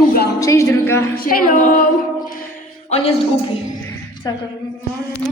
druga. Część druga. Hello! On jest głupi. Tak, no, no, no.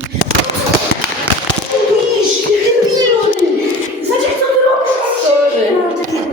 Widzisz, debilu! Zobacz, co ty robisz? Sorry.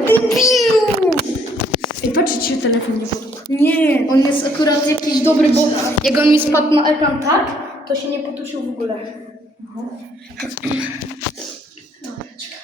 Debilu! Ej, patrzcie, ci się telefon nie podkłada. Nie, on jest akurat jakiś dobry, bo jak on mi spadł na ekran tak, to się nie potusił w ogóle.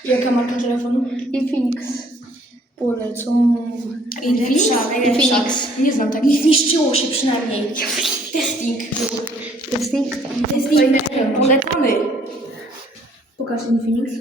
Jaka marka telefonu? Infinix. Polecą. Infinix? Infinix. Nie znam takich. Zniszczyło się przynajmniej. Testing. Testing. Testing. Polecamy. Pokaż Infinix.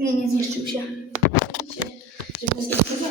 Nie, nie zniszczył się. Żeby zniszczyło.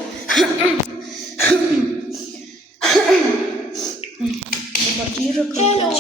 Bardziej Hello.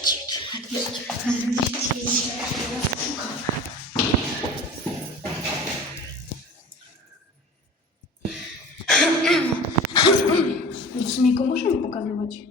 W sumie go możemy pokazywać.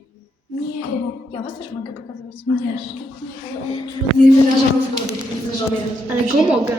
Nie. Kogo? Ja was też mogę pokazywać. Nie. Nie wyrażam zgody. Nie wyrażamy. Ale go mogę.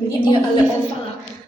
Nie, nie, ale on...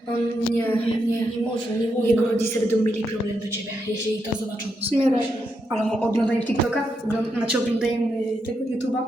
On nie, nie, nie może, nie może. Jego rodzice będą mieli problem do ciebie, jeśli to zobaczą. W sumie raczej. Ale oglądają TikToka? Ogląd- znaczy oglądają y, tego YouTube'a?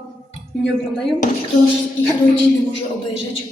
Nie oglądają? Ktoś ich rodziny może obejrzeć.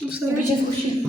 W I sumie. będzie zgłosili.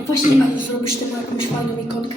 A właśnie, ale zrobisz temu jakąś fajną ikonkę.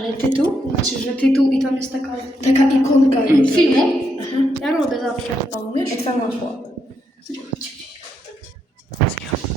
Ale tytuł? Znaczy, że tytuł i tam jest taka... Taka ikonka jest. Filmu? Aha. Ja robię zawsze. A umiesz? Jak tam naszło?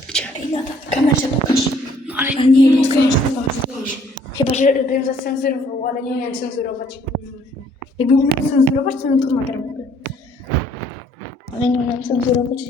Gdzie? Ej, Nata, kamerze pokaż. No ale Ale nie, nie zobacz. Chyba, że bym zacenzurował, ale nie umiem cenzurować. Jakbym umiał cenzurować, to bym to nagrał. Ale nie umiem cenzurować.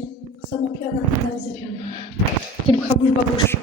Sama piana, nienawidzę piany. Tylko habusz babusz.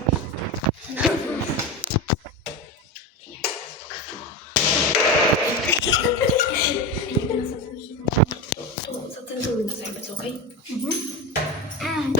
Co, okej?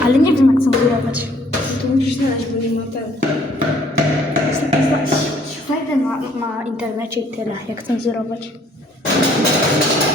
Ale nie wiem jak cenzurować. To musisz znaleźć, bo nie ma ten. Znajdę na, na internecie i tyle, jak cenzurować.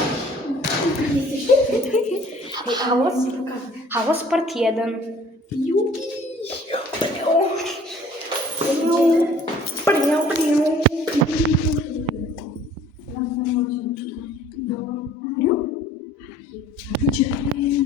Hałas? Hałas part 1. Jupi!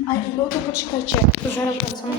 Ale no to poczekajcie, to zaraz wracam.